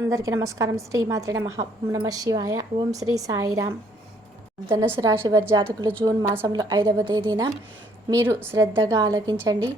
అందరికీ నమస్కారం. శ్రీ మాతృ నమ. ఓం నమ శివాయ. ఓం శ్రీ సాయిరామ్. ధనుసు రాశి వారి జాతకులు జూన్ మాసంలో ఐదవ తేదీన మీరు శ్రద్ధగా ఆలకించండి.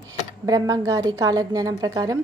బ్రహ్మంగారి కాలజ్ఞానం ప్రకారం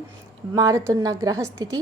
మారుతున్న గ్రహస్థితి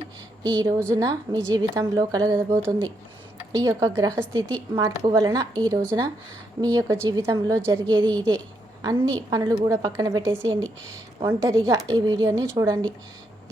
ఈ రోజున మీ జీవితంలో కలగబోతుంది. ఈ యొక్క గ్రహస్థితి మార్పు వలన ఈ రోజున మీ యొక్క జీవితంలో జరిగేది ఇదే. అన్ని పనులు కూడా పక్కన పెట్టేసేయండి. ఒంటరిగా ఈ వీడియోని చూడండి.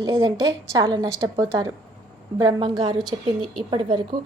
లేదంటే చాలా నష్టపోతారు. బ్రహ్మంగారు చెప్పింది. ఇప్పటి వరకు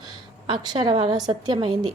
అక్షరవాల సత్యమైంది.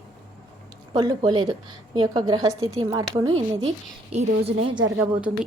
పొల్లు పోలేదు. మీ యొక్క గ్రహస్థితి మార్పును అనేది ఈ రోజునే జరగబోతుంది.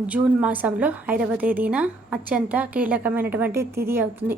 జూన్ మాసంలో ఐదవ తేదీన అత్యంత కీలకమైనటువంటి తిథి అవుతుంది.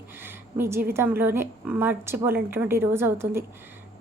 మీ జీవితంలోనే మర్చిపోలేనటువంటి రోజు అవుతుంది.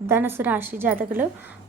ధనుసు రాశి జాతకులు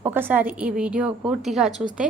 ఒకసారి ఈ వీడియో పూర్తిగా చూస్తే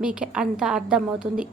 మీకు అంత అర్థమవుతుంది.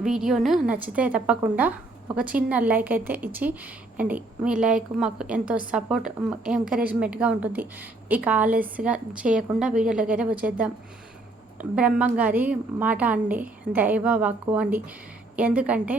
వీడియోను నచ్చితే తప్పకుండా ఒక చిన్న లైక్ అయితే ఇచ్చి అండి. మీ లైక్ మాకు ఎంతో సపోర్ట్ ఎంకరేజ్మెంట్గా ఉంటుంది. ఇక ఆలస్యంగా చేయకుండా వీడియోలోకి అయితే వచ్చేద్దాం. బ్రహ్మంగారి మాట అండి. దైవ వాక్కు అండి. ఎందుకంటే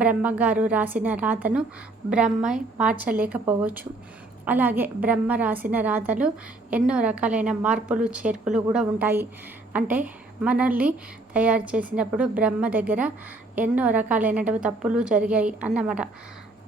బ్రహ్మగారు రాసిన రాతను బ్రహ్మ మార్చలేకపోవచ్చు. అలాగే బ్రహ్మ రాసిన రాతలు ఎన్నో రకాలైన మార్పులు చేర్పులు కూడా ఉంటాయి. అంటే మనల్ని తయారు చేసినప్పుడు బ్రహ్మ దగ్గర ఎన్నో రకాలైనటువంటి తప్పులు జరిగాయి అన్నమాట.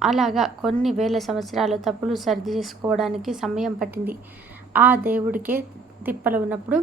అలాగా కొన్ని వేల సంవత్సరాలు తప్పులు సర్ది చేసుకోవడానికి సమయం పట్టింది. ఆ దేవుడికే తిప్పలు ఉన్నప్పుడు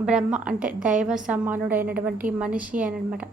బ్రహ్మ అంటే దైవ సమానుడైనటువంటి మనిషి అనమాట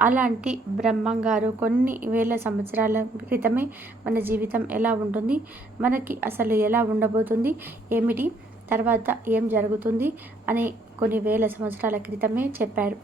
అలాంటి బ్రహ్మం గారు కొన్ని వేల సంవత్సరాల క్రితమే మన జీవితం ఎలా ఉంటుంది మనకి అసలు ఎలా ఉండబోతుంది ఏమిటి తర్వాత ఏం జరుగుతుంది అని కొన్ని వేల సంవత్సరాల క్రితమే చెప్పారు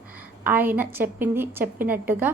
ఆయన చెప్పింది చెప్పినట్టుగా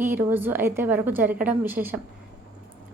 ఈరోజు అయితే వరకు జరగడం విశేషం.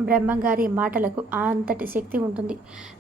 బ్రహ్మంగారి మాటలకు అంతటి శక్తి ఉంటుంది.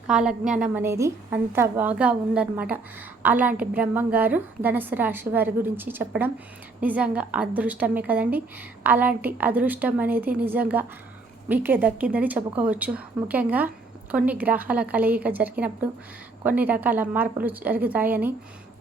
కాలజ్ఞానం అనేది అంత బాగా ఉందన్నమాట. అలాంటి బ్రహ్మంగారు ధనుసు రాశి వారి గురించి చెప్పడం నిజంగా అదృష్టమే కదండి. అలాంటి అదృష్టం అనేది నిజంగా మీకే దక్కిందని చెప్పుకోవచ్చు. ముఖ్యంగా కొన్ని గ్రహాల కలయిక జరిగినప్పుడు కొన్ని రకాల మార్పులు జరుగుతాయని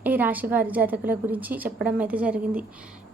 ఈ రాశి వారి జాతకుల గురించి చెప్పడం అయితే జరిగింది.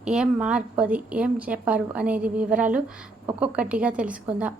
ఏం మార్పు అది? ఏం చెప్పారు అనేది వివరాలు ఒక్కొక్కటిగా తెలుసుకుందాం.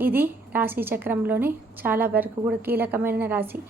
ఇది రాశి చక్రంలోని చాలా వరకు కూడా కీలకమైన రాశి.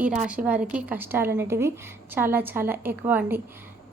ఈ రాశి వారికి కష్టాలు అనేటివి చాలా చాలా ఎక్కువ అండి.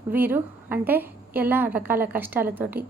వీరు అంటే ఎలా రకాల కష్టాలతోటి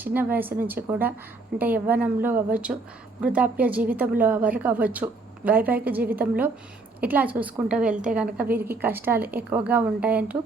చిన్న వయసు నుంచి కూడా అంటే యవ్వనంలో అవ్వచ్చు వృద్ధాప్య జీవితంలో వరకు అవ్వచ్చు వైవాహిక జీవితంలో ఇట్లా చూసుకుంటూ వెళ్తే కనుక వీరికి కష్టాలు ఎక్కువగా ఉంటాయంటూ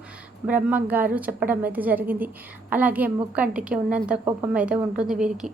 బ్రహ్మం గారు చెప్పడం అయితే జరిగింది. అలాగే ముక్కంటికి ఉన్నంత కోపం అయితే ఉంటుంది వీరికి.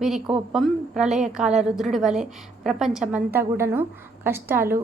వీరి కోపం ప్రళయకాల రుద్రుడి వలె ప్రపంచమంతా కూడాను కష్టాలు.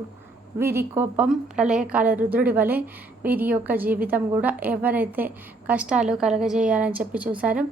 వీరి కోపం ప్రళయకాల రుద్రుడి వలె వీరి యొక్క జీవితం కూడా ఎవరైతే కష్టాలు కలగజేయాలని చెప్పి చూసారో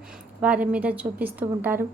వారి మీద చూపిస్తూ ఉంటారు.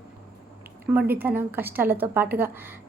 మొండితనం కష్టాలతో పాటుగా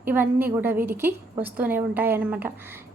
ఇవన్నీ కూడా వీరికి వస్తూనే ఉంటాయన్నమాట.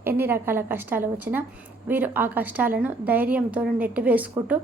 ఎన్ని రకాల కష్టాలు వచ్చినా వీరు ఆ కష్టాలను ధైర్యంతో నెట్టివేసుకుంటూ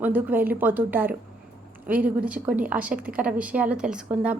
ముందుకు వెళ్ళిపోతుంటారు. వీరి గురించి కొన్ని ఆసక్తికర విషయాలు తెలుసుకుందాం.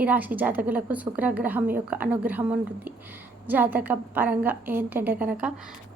ఈ రాశి జాతకులకు శుక్రగ్రహం యొక్క అనుగ్రహం ఉంటుంది. జాతక పరంగా ఏంటంటే కనుక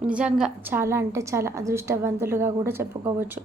నిజంగా చాలా అంటే చాలా అదృష్టవంతులుగా కూడా చెప్పుకోవచ్చు.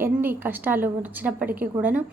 ఎన్ని కష్టాలు వచ్చినప్పటికీ కూడాను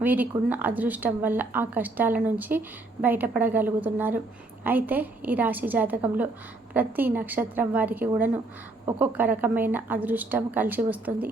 వీరికి ఉన్న అదృష్టం వల్ల ఆ కష్టాల నుంచి బయటపడగలుగుతున్నారు. అయితే ఈ రాశి జాతకంలో ప్రతి నక్షత్రం వారికి కూడాను ఒక్కొక్క రకమైన అదృష్టం కలిసి వస్తుంది.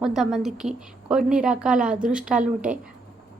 కొంతమందికి కొన్ని రకాల అదృష్టాలు ఉంటాయి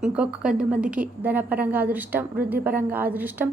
ఇంకొక కొంతమందికి ధనపరంగా అదృష్టం వృద్ధిపరంగా అదృష్టం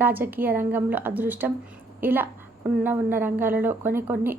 రాజకీయ రంగంలో అదృష్టం ఇలా ఉన్న ఉన్న రంగాలలో కొన్ని కొన్ని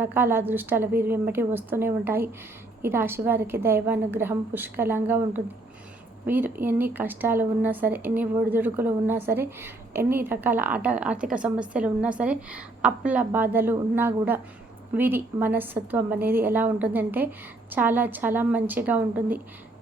రకాల అదృష్టాలు వీరి వెంబటి వస్తూనే ఉంటాయి. ఈ రాశి వారికి దైవానుగ్రహం పుష్కలంగా ఉంటుంది. వీరు ఎన్ని కష్టాలు ఉన్నా సరే ఎన్ని ఒడిదుడుకులు ఉన్నా సరే ఎన్ని రకాల ఆట ఆర్థిక సమస్యలు ఉన్నా సరే అప్పుల బాధలు ఉన్నా కూడా వీరి మనస్తత్వం అనేది ఎలా ఉంటుందంటే చాలా చాలా మంచిగా ఉంటుంది.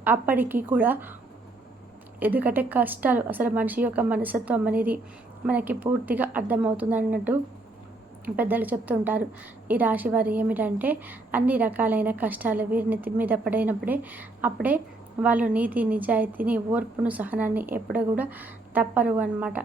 అప్పటికి కూడా ఎందుకంటే కష్టాలు అసలు మనిషి యొక్క మనస్తత్వం అనేది మనకి పూర్తిగా అర్థమవుతుంది అన్నట్టు పెద్దలు చెప్తుంటారు. ఈ రాశి వారు ఏమిటంటే అన్ని రకాలైన కష్టాలు వీరిని మీద పడినప్పుడే అప్పుడే వాళ్ళు నీతి నిజాయితీని ఓర్పును సహనాన్ని ఎప్పుడూ కూడా తప్పరు అనమాట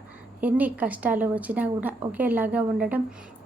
ఎన్ని కష్టాలు వచ్చినా కూడా ఒకేలాగా ఉండడం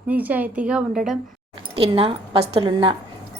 నిజాయితీగా ఉండడం. తిన్నా పస్తులున్నా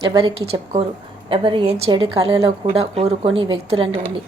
ఎవరికి చెప్పుకోరు. ఎవరు ఏం చెడు కళలో కూడా కోరుకొని వ్యక్తులంటూ ఉండి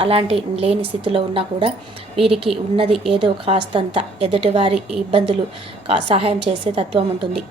అలాంటి లేని స్థితిలో ఉన్నా కూడా వీరికి ఉన్నది ఏదో కాస్తంత ఎదుటివారి ఇబ్బందులు సహాయం చేసే తత్వం ఉంటుంది.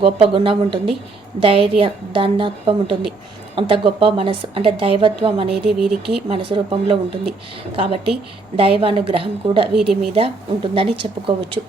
గొప్ప గుణం ఉంటుంది. ధైర్య దానత్వం ఉంటుంది. అంత గొప్ప మనసు అంటే దైవత్వం అనేది వీరికి మనసు రూపంలో ఉంటుంది. కాబట్టి దైవానుగ్రహం కూడా వీరి మీద ఉంటుందని చెప్పుకోవచ్చు.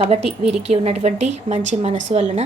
కాబట్టి వీరికి ఉన్నటువంటి మంచి మనసు వలన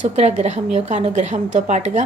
శుక్రగ్రహం యొక్క అనుగ్రహంతో పాటుగా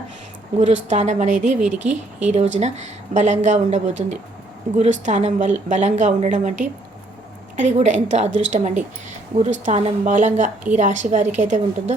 గురుస్థానం అనేది వీరికి ఈ రోజున బలంగా ఉండబోతుంది. గురుస్థానం వల్ బలంగా ఉండడం అంటే అది కూడా ఎంతో అదృష్టం అండి. గురుస్థానం బలంగా ఈ రాశి వారికి అయితే ఉంటుందో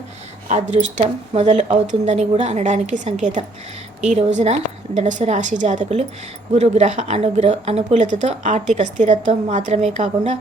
అదృష్టం మొదలు అవుతుందని కూడా అనడానికి సంకేతం. ఈ రోజున ధనుసు రాశి జాతకులు గురుగ్రహ అనుగ్రహ అనుకూలతతో ఆర్థిక స్థిరత్వం మాత్రమే కాకుండా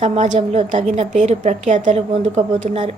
సమాజంలో తగిన పేరు ప్రఖ్యాతలు పొందుకోబోతున్నారు.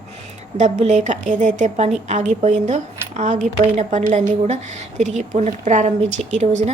డబ్బు లేక ఏదైతే పని ఆగిపోయిందో ఆగిపోయిన పనులన్నీ కూడా తిరిగి పునఃప్రారంభించి ఈ రోజున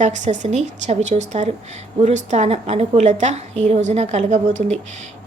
సక్సెస్ని చవి చూస్తారు గురుస్థానం అనుకూలత ఈ రోజున కలగబోతుంది.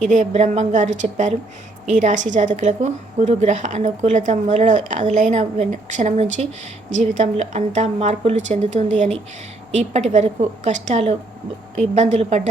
ఇదే బ్రహ్మం గారు చెప్పారు. ఈ రాశి జాతకులకు గురుగ్రహ అనుకూలత మొదల మొదలైన క్షణం నుంచి జీవితంలో అంతా మార్పులు చెందుతుంది అని ఇప్పటి వరకు కష్టాలు ఇబ్బందులు పడ్డ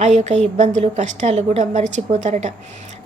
ఆ యొక్క ఇబ్బందులు కష్టాలు కూడా మరిచిపోతారట.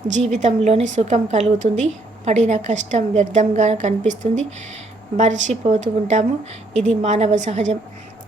జీవితంలోని సుఖం కలుగుతుంది పడిన కష్టం వ్యర్థంగా కనిపిస్తుంది మరిచిపోతూ ఉంటాము. ఇది మానవ సహజం.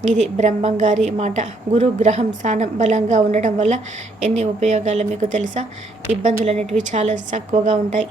ఇది బ్రహ్మంగారి మాట. గురు గ్రహం స్థానం బలంగా ఉండడం వల్ల ఎన్ని ఉపయోగాలు మీకు తెలుసా? ఇబ్బందులు అనేటివి చాలా తక్కువగా ఉంటాయి.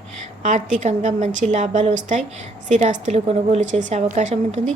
ఆర్థికంగా మంచి లాభాలు వస్తాయి. స్థిరాస్తులు కొనుగోలు చేసే అవకాశం ఉంటుంది.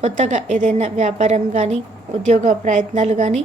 కొత్తగా ఏదైనా వ్యాపారం కానీ ఉద్యోగ ప్రయత్నాలు కానీ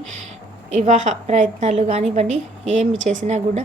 వివాహ ప్రయత్నాలు కానివ్వండి ఏమి చేసినా కూడా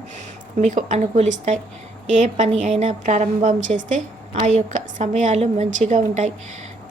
మీకు అనుకూలిస్తాయి. ఏ పని అయినా ప్రారంభం చేస్తే ఆ యొక్క సమయాలు మంచిగా ఉంటాయి.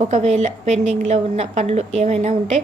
ఒకవేళ పెండింగ్లో ఉన్న పనులు ఏమైనా ఉంటే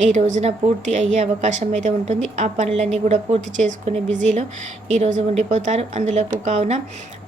ఈ రోజున పూర్తి అయ్యే అవకాశం అయితే ఉంటుంది. ఆ పనులన్నీ కూడా పూర్తి చేసుకునే బిజీలో ఈరోజు ఉండిపోతారు. అందులోకి కావున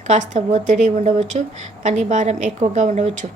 కాస్త ఒత్తిడి ఉండవచ్చు పని భారం ఎక్కువగా ఉండవచ్చు.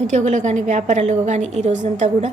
ఉద్యోగులు కానీ వ్యాపారాలు కానీ ఈ రోజంతా కూడా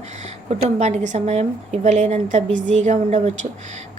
కుటుంబానికి సమయం ఇవ్వలేనంత బిజీగా ఉండవచ్చు.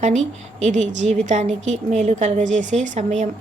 కానీ ఇది జీవితానికి మేలు కలగజేసే సమయం.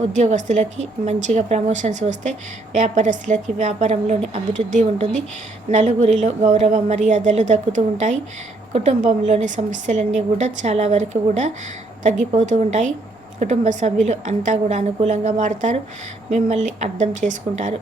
ఉద్యోగస్తులకి మంచిగా ప్రమోషన్స్ వస్తే వ్యాపారస్తులకి వ్యాపారంలోని అభివృద్ధి ఉంటుంది. నలుగురిలో గౌరవ మర్యాదలు దక్కుతూ ఉంటాయి. కుటుంబంలోని సమస్యలన్నీ కూడా చాలా వరకు కూడా తగ్గిపోతూ ఉంటాయి. కుటుంబ సభ్యులు అంతా కూడా అనుకూలంగా మారుతారు మిమ్మల్ని అర్థం చేసుకుంటారు.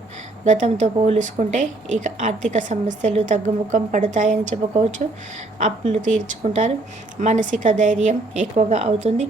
గతంతో పోలుసుకుంటే ఇక ఆర్థిక సమస్యలు తగ్గుముఖం పడతాయని చెప్పుకోవచ్చు. అప్పులు తీర్చుకుంటారు. మానసిక ధైర్యం ఎక్కువగా అవుతుంది.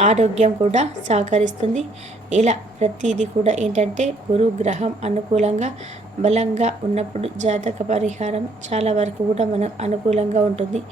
ఆరోగ్యం కూడా సహకరిస్తుంది. ఇలా ప్రతిదీ కూడా ఏంటంటే గురు గ్రహం అనుకూలంగా బలంగా ఉన్నప్పుడు జాతక పరిహారం చాలా వరకు కూడా మనం అనుకూలంగా ఉంటుంది.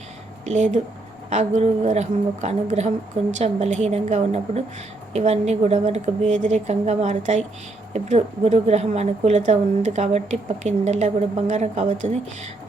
లేదు ఆ గురువు గ్రహం యొక్క అనుగ్రహం కొంచెం బలహీనంగా ఉన్నప్పుడు ఇవన్నీ కూడా మనకు వ్యతిరేకంగా మారుతాయి. ఇప్పుడు గురుగ్రహం అనుకూలత ఉంది కాబట్టి పక్కిందల్లా కూడా బంగారం కాబోతుంది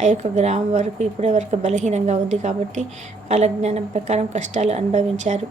ఆ యొక్క గ్రహం వరకు ఇప్పుడే వరకు బలహీనంగా ఉంది కాబట్టి కాలజ్ఞానం ప్రకారం కష్టాలు అనుభవించారు.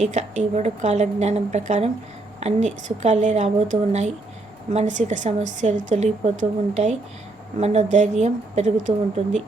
ఇక ఇప్పుడు కాలజ్ఞానం ప్రకారం అన్ని సుఖాలే రాబోతూ ఉన్నాయి. మానసిక సమస్యలు తొలగిపోతూ ఉంటాయి. మనోధైర్యం పెరుగుతూ ఉంటుంది.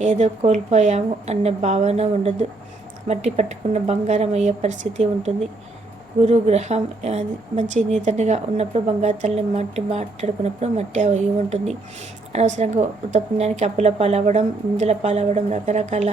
ఏదో కోల్పోయాము అన్న భావన ఉండదు. మట్టి పట్టుకున్న బంగారం అయ్యే పరిస్థితి ఉంటుంది. గురు గ్రహం అది మంచి నీతనిగా ఉన్నప్పుడు బంగారు తల్లి మట్టి మాట్లాడుకున్నప్పుడు మట్టి అయి ఉంటుంది. అనవసరంగా ఉత్త పుణ్యానికి అప్పుల పాలవ్వడం నిందుల పాలవ్వడం రకరకాల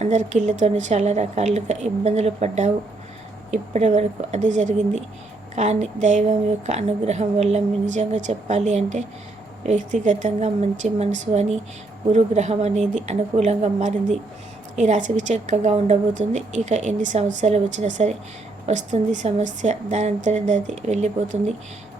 అందరి ఇళ్ళతోనే చాలా రకాలుగా ఇబ్బందులు పడ్డావు. ఇప్పటి వరకు అది జరిగింది. కానీ దైవం యొక్క అనుగ్రహం వల్ల నిజంగా చెప్పాలి అంటే వ్యక్తిగతంగా మంచి మనసు అని గురుగ్రహం అనేది అనుకూలంగా మారింది. ఈ రాశికి చక్కగా ఉండబోతుంది. ఇక ఎన్ని సంవత్సరాలు వచ్చినా సరే వస్తుంది సమస్య. దానంతట అది వెళ్ళిపోతుంది.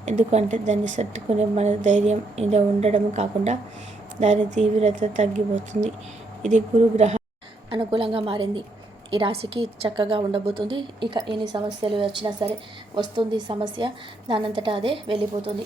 ఎందుకంటే దాన్ని తట్టుకునే మన ధైర్యం ఇలా ఉండడం కాకుండా దాని తీవ్రత తగ్గిపోతుంది. ఇది గురుగ్రహం అనుకూలంగా మారింది. ఈ రాశికి చక్కగా ఉండబోతుంది. ఇక ఎన్ని సమస్యలు వచ్చినా సరే వస్తుంది సమస్య. దానంతటా అదే వెళ్ళిపోతుంది.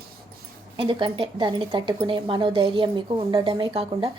ఎందుకంటే దానిని తట్టుకునే మనోధైర్యం మీకు ఉండటమే కాకుండా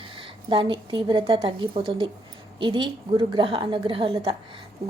దాని తీవ్రత తగ్గిపోతుంది. ఇది గురుగ్రహ అనుగ్రహాలత.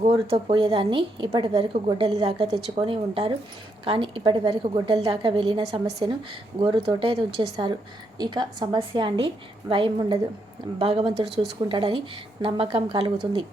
గోరుతో పోయేదాన్ని ఇప్పటి వరకు గొడ్డలి దాకా తెచ్చుకొని ఉంటారు. కానీ ఇప్పటి వరకు గొడ్డలి దాకా వెళ్ళిన సమస్యను గోరుతోటే ఉంచేస్తారు ఇక సమస్య అండి భయం ఉండదు. భగవంతుడు చూసుకుంటాడని నమ్మకం కలుగుతుంది.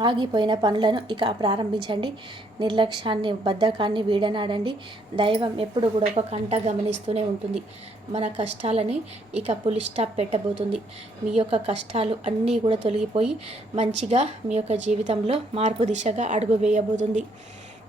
ఆగిపోయిన పనులను ఇక ప్రారంభించండి. నిర్లక్ష్యాన్ని బద్ధకాన్ని వీడనాడండి. దైవం ఎప్పుడు కూడా ఒక కంట గమనిస్తూనే ఉంటుంది. మన కష్టాలని ఇక పులి స్టాప్ పెట్టబోతుంది. మీ యొక్క కష్టాలు అన్నీ కూడా తొలగిపోయి మంచిగా మీ యొక్క జీవితంలో మార్పు దిశగా అడుగు వేయబోతుంది.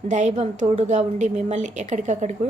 దైవం తోడుగా ఉండి మిమ్మల్ని ఎక్కడికక్కడికి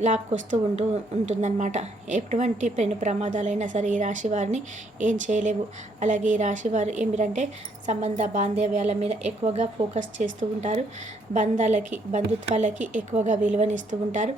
లాక్కొస్తూ ఉంటూ ఉంటుందన్నమాట. ఎటువంటి పెను ప్రమాదాలైనా సరే ఈ రాశి వారిని ఏం చేయలేవు. అలాగే ఈ రాశి వారు ఏమిటంటే సంబంధ బాంధవ్యాల మీద ఎక్కువగా ఫోకస్ చేస్తూ ఉంటారు. బంధాలకి బంధుత్వాలకి ఎక్కువగా విలువనిస్తూ ఉంటారు.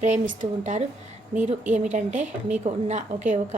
ప్రేమిస్తూ ఉంటారు. మీరు ఏమిటంటే మీకు ఉన్న ఒకే ఒక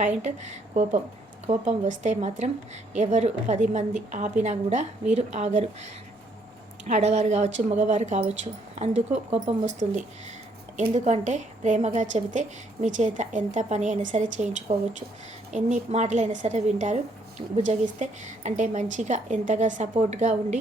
పాయింట్ కోపం. కోపం వస్తే మాత్రం ఎవరు పది మంది ఆపినా కూడా మీరు ఆగరు. ఆడవారు కావచ్చు మగవారు కావచ్చు అందుకు కోపం వస్తుంది. ఎందుకంటే ప్రేమగా చెబితే మీ చేత ఎంత పని అయినా సరే చేయించుకోవచ్చు. ఎన్ని మాటలైనా సరే వింటారు భుజగిస్తే అంటే మంచిగా ఎంతగా సపోర్ట్గా ఉండి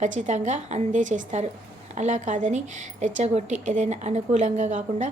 ఖచ్చితంగా అందే చేస్తారు. అలా కాదని రెచ్చగొట్టి ఏదైనా అనుకూలంగా కాకుండా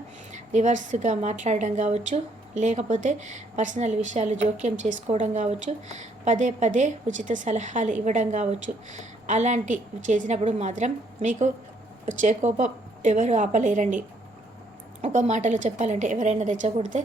రివర్స్గా మాట్లాడడం కావచ్చు లేకపోతే పర్సనల్ విషయాలు జోక్యం చేసుకోవడం కావచ్చు పదే పదే ఉచిత సలహాలు ఇవ్వడం కావచ్చు. అలాంటి చేసినప్పుడు మాత్రం మీకు వచ్చే కోపం ఎవరు ఆపలేరండి. ఒక మాటలో చెప్పాలంటే ఎవరైనా రెచ్చగొడితే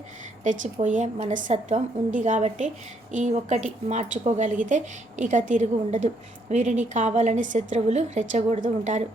రెచ్చిపోయే మనస్తత్వం ఉంది కాబట్టి ఈ ఒక్కటి మార్చుకోగలిగితే ఇక తిరుగు ఉండదు. వీరిని కావాలని శత్రువులు రెచ్చగొడుతూ ఉంటారు.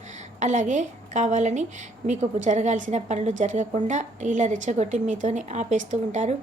అలాగే కావాలని మీకు జరగాల్సిన పనులు జరగకుండా ఇలా రెచ్చగొట్టి మీతోనే ఆపేస్తూ ఉంటారు.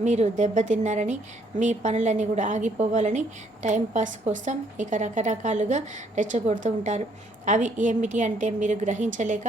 మీరు దెబ్బతిన్నారని మీ పనులన్నీ కూడా ఆగిపోవాలని టైంపాస్ కోసం ఇక రకరకాలుగా రెచ్చగొడుతూ ఉంటారు. అవి ఏమిటి అంటే మీరు గ్రహించలేక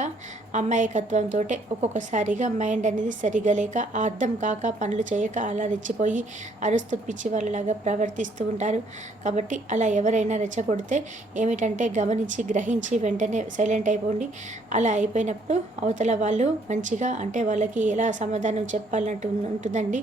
అమాయకత్వంతో ఒక్కొక్కసారిగా మైండ్ అనేది సరిగా లేక అర్థం కాక పనులు చేయక అలా రెచ్చిపోయి అరుస్తూ పిచ్చి వాళ్ళలాగా ప్రవర్తిస్తూ ఉంటారు. కాబట్టి అలా ఎవరైనా రెచ్చగొడితే ఏమిటంటే గమనించి గ్రహించి వెంటనే సైలెంట్ అయిపోండి. అలా అయిపోయినప్పుడు అవతల వాళ్ళు మంచిగా అంటే వాళ్ళకి ఎలా సమాధానం చెప్పాలన్నట్టు ఉంటుందండి?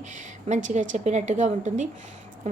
మంచిగా చెప్పినట్టుగా ఉంటుంది.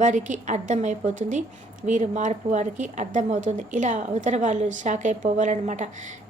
వారికి అర్థమైపోతుంది. వీరు మార్పు వారికి అర్థమవుతుంది. ఇలా అవతల వాళ్ళు షాక్ అయిపోవాలన్నమాట.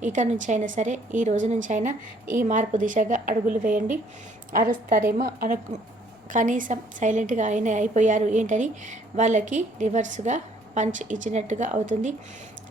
ఇక నుంచి అయినా సరే ఈ రోజు నుంచి అయినా ఈ మార్పు దిశగా అడుగులు వేయండి. అరుస్తారేమో అరకు కనీసం సైలెంట్గా అయిన అయిపోయారు ఏంటని వాళ్ళకి రివర్స్గా పంచ్ ఇచ్చినట్టుగా అవుతుంది.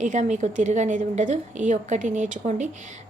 ఇక మీకు తిరగనేది ఉండదు. ఈ ఒక్కటి నేర్చుకోండి.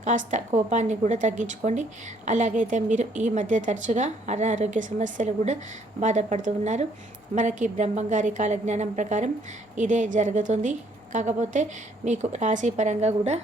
కాస్త కోపాన్ని కూడా తగ్గించుకోండి. అలాగైతే మీరు ఈ మధ్య తరచుగా అనారోగ్య సమస్యలు కూడా బాధపడుతూ ఉన్నారు. మనకి బ్రహ్మంగారి కాలజ్ఞానం ప్రకారం ఇదే జరుగుతుంది. కాకపోతే మీకు రాశి పరంగా కూడా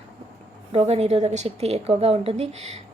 రోగనిరోధక శక్తి ఎక్కువగా ఉంటుంది.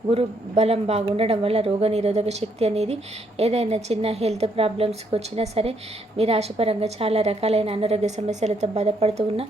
గురు బలం బాగుండడం వల్ల రోగనిరోధక శక్తి అనేది ఏదైనా చిన్న హెల్త్ ప్రాబ్లమ్స్కి వచ్చినా సరే మీ రాశిపరంగా చాలా రకాలైన అనారోగ్య సమస్యలతో బాధపడుతూ ఉన్న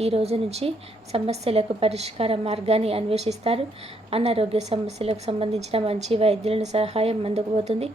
ఈ రోజు నుంచి సమస్యలకు పరిష్కార మార్గాన్ని అన్వేషిస్తారు. అనారోగ్య సమస్యలకు సంబంధించిన మంచి వైద్యులను సహాయం అందుకుపోతుంది.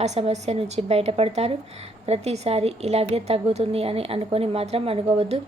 ఆ సమస్య నుంచి బయటపడతారు. ప్రతిసారి ఇలాగే తగ్గుతుంది అని అనుకొని మాత్రం అనుకోవద్దు.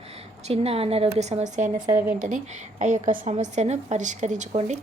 చిన్న అనారోగ్య సమస్య అయినా సరే వెంటనే ఆ యొక్క సమస్యను పరిష్కరించుకోండి.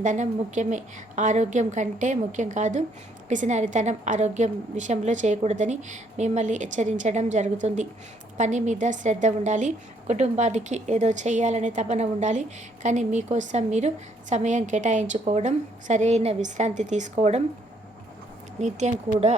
ధనం ముఖ్యమే. ఆరోగ్యం కంటే ముఖ్యం కాదు. పిసినారితనం ఆరోగ్యం విషయంలో చేయకూడదని మిమ్మల్ని హెచ్చరించడం జరుగుతుంది. పని మీద శ్రద్ధ ఉండాలి. కుటుంబానికి ఏదో చేయాలనే తపన ఉండాలి. కానీ మీకోసం మీరు సమయం కేటాయించుకోవడం సరైన విశ్రాంతి తీసుకోవడం నిత్యం కూడా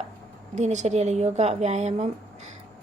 దినచర్యలు యోగా వ్యాయామం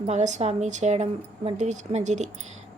భాగస్వామి చేయడం వంటివి మంచిది.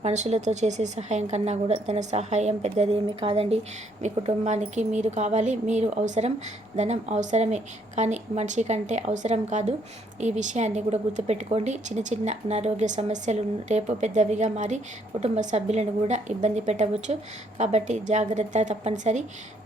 మనుషులతో చేసే సహాయం కన్నా కూడా ధన సహాయం పెద్దదేమీ కాదండి. మీ కుటుంబానికి మీరు కావాలి మీరు అవసరం ధనం అవసరమే. కానీ మనిషి కంటే అవసరం కాదు. ఈ విషయాన్ని కూడా గుర్తుపెట్టుకోండి. చిన్న చిన్న అనారోగ్య సమస్యలు రేపు పెద్దవిగా మారి కుటుంబ సభ్యులను కూడా ఇబ్బంది పెట్టవచ్చు. కాబట్టి జాగ్రత్త తప్పనిసరి.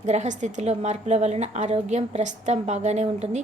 గ్రహస్థితిలో మార్పుల వలన ఆరోగ్యం ప్రస్తుతం బాగానే ఉంటుంది.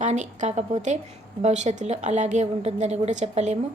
కానీ కాకపోతే భవిష్యత్తులో అలాగే ఉంటుందని కూడా చెప్పలేము.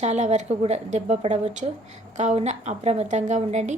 చాలా వరకు కూడా దెబ్బ పడవచ్చు. కావున అప్రమత్తంగా ఉండండి.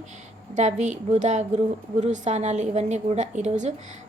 రవి బుధ గురు గురు స్థానాలు ఇవన్నీ కూడా ఈరోజు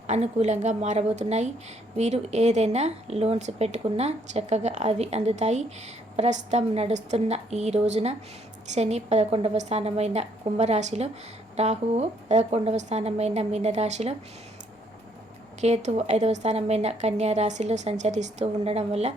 అనుకూలంగా మారబోతున్నాయి. వీరు ఏదైనా లోన్స్ పెట్టుకున్నా చక్కగా అవి అందుతాయి. ప్రస్తుతం నడుస్తున్న ఈ రోజున శని పదకొండవ స్థానమైన కుంభరాశిలో రాహువు పదకొండవ స్థానమైన మీనరాశిలో కేతు ఐదవ స్థానమైన కన్యా రాశిలో సంచరిస్తూ ఉండడం వల్ల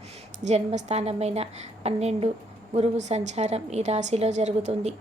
జన్మస్థానమైన పన్నెండు గురువు సంచారం ఈ రాశిలో జరుగుతుంది.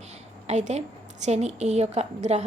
అయితే శని ఈ యొక్క గ్రహ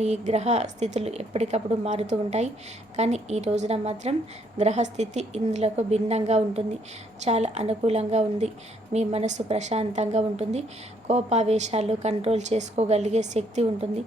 ఈ గ్రహ స్థితులు ఎప్పటికప్పుడు మారుతూ ఉంటాయి. కానీ ఈ రోజున మాత్రం గ్రహ స్థితి ఇందులకు భిన్నంగా ఉంటుంది. చాలా అనుకూలంగా ఉంది. మీ మనసు ప్రశాంతంగా ఉంటుంది. కోపావేశాలు కంట్రోల్ చేసుకోగలిగే శక్తి ఉంటుంది.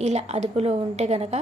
ఇలా అదుపులో ఉంటే గనక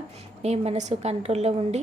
మీ మనసు కంట్రోల్లో ఉండి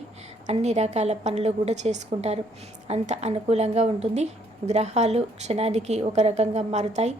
అన్ని రకాల పనులు కూడా చేసుకుంటారు. అంత అనుకూలంగా ఉంటుంది. గ్రహాలు క్షణానికి ఒక రకంగా మారుతాయి.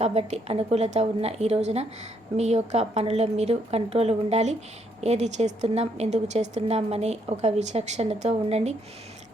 కాబట్టి అనుకూలత ఉన్న ఈ రోజున మీ యొక్క పనుల్లో మీరు కంట్రోల్ ఉండాలి. ఏది చేస్తున్నాం ఎందుకు చేస్తున్నాం అనే ఒక విచక్షణతో ఉండండి.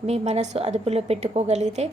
మీ మనసు అదుపులో పెట్టుకోగలిగితే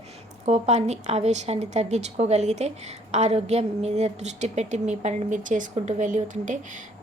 కోపాన్ని ఆవేశాన్ని తగ్గించుకోగలిగితే ఆరోగ్యం మీద దృష్టి పెట్టి మీ పనిని మీరు చేసుకుంటూ వెళ్తుంటే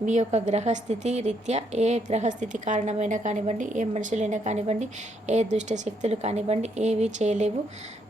మీ యొక్క గ్రహస్థితి రీత్యా ఏ గ్రహస్థితి కారణమైనా కానివ్వండి ఏ మనుషులైనా కానివ్వండి ఏ దుష్ట శక్తులు కానివ్వండి ఏవి చేయలేవు.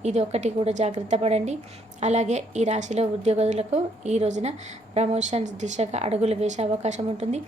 ఇది ఒకటి కూడా జాగ్రత్త పడండి. అలాగే ఈ రాశిలో ఉద్యోగులకు ఈ రోజున ప్రమోషన్స్ దిశగా అడుగులు వేసే అవకాశం ఉంటుంది.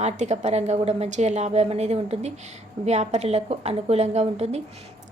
ఆర్థిక పరంగా కూడా మంచిగా లాభం అనేది ఉంటుంది. వ్యాపారులకు అనుకూలంగా ఉంటుంది.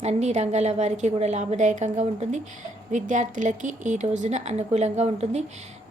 అన్ని రంగాల వారికి కూడా లాభదాయకంగా ఉంటుంది. విద్యార్థులకి ఈ రోజున అనుకూలంగా ఉంటుంది.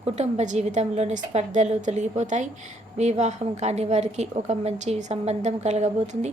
కుటుంబ జీవితంలోని స్పర్ధలు తొలగిపోతాయి. వివాహం కాని వారికి ఒక మంచి సంబంధం కలగబోతుంది.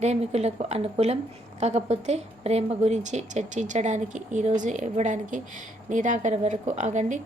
ప్రేమికులకు అనుకూలం కాకపోతే ప్రేమ గురించి చర్చించడానికి ఈరోజు ఇవ్వడానికి నిరాకర వరకు ఆగండి.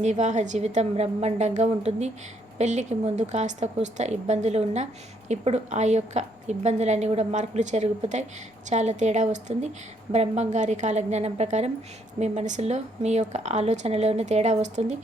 వివాహ జీవితం బ్రహ్మాండంగా ఉంటుంది. పెళ్ళికి ముందు కాస్త కూస్త ఇబ్బందులు ఉన్నా ఇప్పుడు ఆ యొక్క ఇబ్బందులన్నీ కూడా మార్పులు జరిగిపోతాయి. చాలా తేడా వస్తుంది. బ్రహ్మంగారి కాలజ్ఞానం ప్రకారం మీ మనసులో మీ యొక్క ఆలోచనలోనే తేడా వస్తుంది.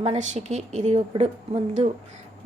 మనిషికి ఇది ఇప్పుడు ముందు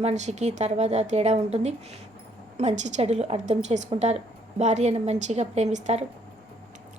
మనిషికి తర్వాత తేడా ఉంటుంది. మంచి చెడులు అర్థం చేసుకుంటారు. భార్యను మంచిగా ప్రేమిస్తారు.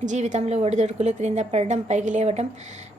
జీవితంలో ఒడిదొడుకులు క్రింద పడడం పైకి లేవటం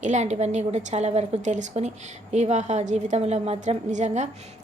ఇలాంటివన్నీ కూడా చాలా వరకు తెలుసుకొని వివాహ జీవితంలో మాత్రం నిజంగా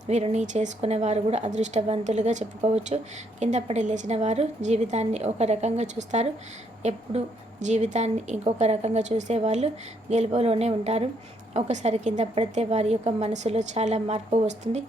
వీరిని చేసుకునే వారు కూడా అదృష్టవంతులుగా చెప్పుకోవచ్చు. కింద పడి లేచిన వారు జీవితాన్ని ఒక రకంగా చూస్తారు. ఎప్పుడు జీవితాన్ని ఇంకొక రకంగా చూసే వాళ్ళు గెలుపులోనే ఉంటారు. ఒకసారి కింద పడితే వారి యొక్క మనసులో చాలా మార్పు వస్తుంది.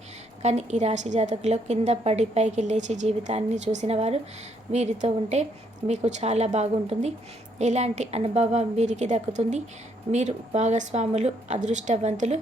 కానీ ఈ రాశి జాతకులో కింద పడి పైకి లేచి జీవితాన్ని చూసిన వారు వీరితో ఉంటే మీకు చాలా బాగుంటుంది. ఎలాంటి అనుభవం వీరికి దక్కుతుంది? మీరు భాగస్వాములు అదృష్టవంతులు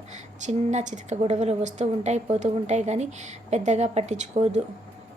చిన్న చితక గొడవలు వస్తూ ఉంటాయి పోతూ ఉంటాయి కానీ పెద్దగా పట్టించుకోదు.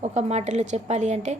ఒక మాటలో చెప్పాలి అంటే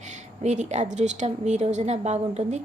వీరి అదృష్టం ఈ రోజున బాగుంటుంది.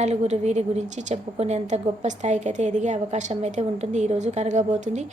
నలుగురు వీరి గురించి చెప్పుకునేంత గొప్ప స్థాయికి అయితే ఎదిగే అవకాశం అయితే ఉంటుంది. ఈరోజు కరగబోతుంది.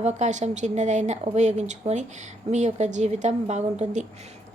అవకాశం చిన్నదైనా ఉపయోగించుకొని మీ యొక్క జీవితం బాగుంటుంది.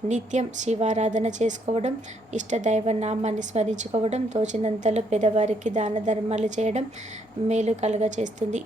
నిత్యం శివారాధన చేసుకోవడం ఇష్టదైవ నామాన్ని స్మరించుకోవడం తోచినంతలో పేదవారికి దాన ధర్మాలు చేయడం మేలు కలుగ చేస్తుంది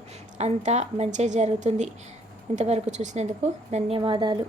అంతా మంచి జరుగుతుంది. ఇంతవరకు చూసినందుకు ధన్యవాదాలు.